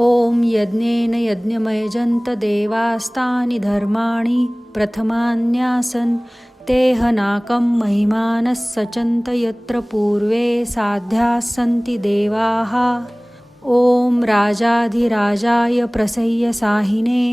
ॐ यज्ञेन यज्ञमयजन्तदेवास्तानि धर्माणि प्रथमान्यासन् तेहनाकं महिमानः सचन्त यत्र पूर्वे साध्याः सन्ति देवाः। ॐ राजाधिराजाय प्रसह्यसाहिने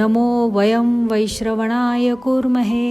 नमो वयं वैश्रवणाय कुर्महे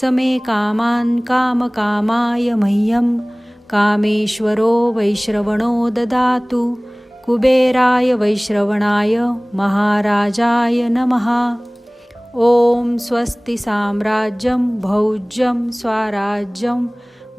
समे कामान् कामकामाय मह्यं कामेश्वरो वैश्रवणो ददातु। कुबेराय वैश्रवणाय महाराजाय नमः। ॐ स्वस्ति साम्राज्यं भौज्यं स्वाराज्यं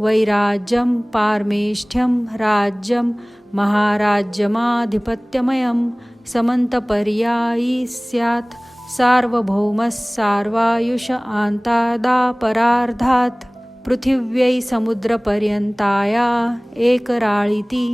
वैराज्यं पारमेष्ठ्यं राज्यं महाराज्यमाधिपत्यमयं समन्तपर्यायी स्यात् सार्वभौमः सार्वायुष आन्तादापरार्धात् पृथिव्यै समुद्रपर्यन्ताया एकराळिति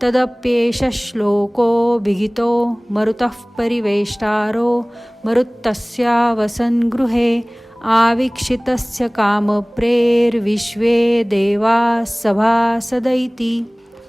तदप्येष श्लोको विहितो मरुतः परिवेष्टारो, मरुत्तस्या वसन् गृहे, आवीक्षितस्य कामप्रेर्विश्वे देवाः सभासदैति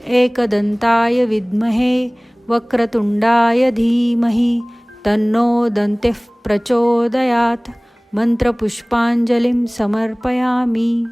एकदन्ताय विद्महे, वक्रतुण्डाय धीमहि, तन्नो दन्तिः प्रचोदयात्। मन्त्रपुष्पाञ्जलिं समर्पयामि।